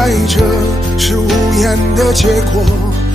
爱这是无言的结果。